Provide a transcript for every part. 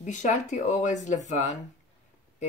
בישלתי אורז לבן, אה,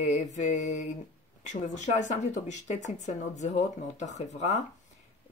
וכשהוא מבושל שמתי אותו בשתי צנצנות זהות מאותה חברה,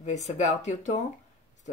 וסגרתי אותו,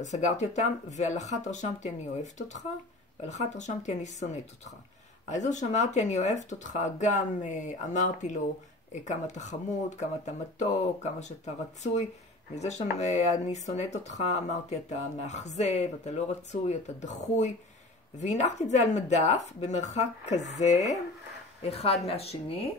סגרתי אותם, ועל אחת רשמתי אני אוהבת אותך, ועל אחת רשמתי אני שונאת אותך. אז הוא שאמרתי אני אוהבת אותך, גם אה, אמרתי לו אה, כמה אתה חמוד, כמה אתה מתוק, כמה שאתה רצוי, וזה שם אני שונאת אותך, אמרתי אתה מאכזב, אתה לא רצוי, אתה דחוי. והנחתי את זה על מדף במרחק כזה, אחד מהשני,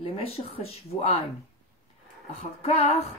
למשך שבועיים. אחר כך,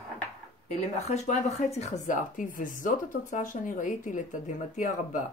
אחרי שבועיים וחצי חזרתי, וזאת התוצאה שאני ראיתי לתדהמתי הרבה.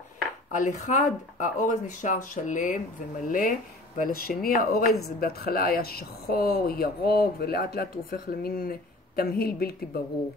על אחד האורז נשאר שלם ומלא, ועל השני האורז בהתחלה היה שחור, ירוק, ולאט לאט הוא הופך למין תמהיל בלתי ברור.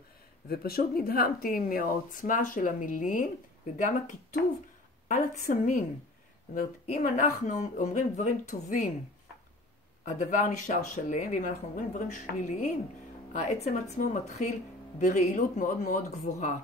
ופשוט נדהמתי מהעוצמה של המילים וגם הכיתוב על הצמים. זאת אומרת, אם אנחנו אומרים דברים טובים, הדבר נשאר שלם, ואם אנחנו אומרים דברים שליליים, העצם עצמו מתחיל ברעילות מאוד מאוד גבוהה.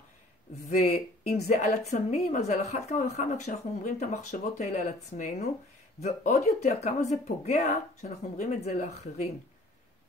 ואם זה על עצמים, אז על אחת כמה וכמה כשאנחנו אומרים את המחשבות האלה על עצמנו, ועוד יותר כמה זה פוגע כשאנחנו אומרים את זה לאחרים.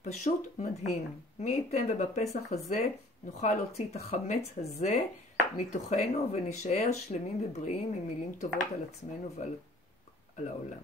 פשוט מדהים. מי ייתן ובפסח הזה נוכל להוציא את החמץ הזה מתוכנו ונשאר שלמים ובריאים עם מילים טובות על עצמנו ועל העולם.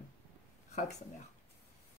חג שמח.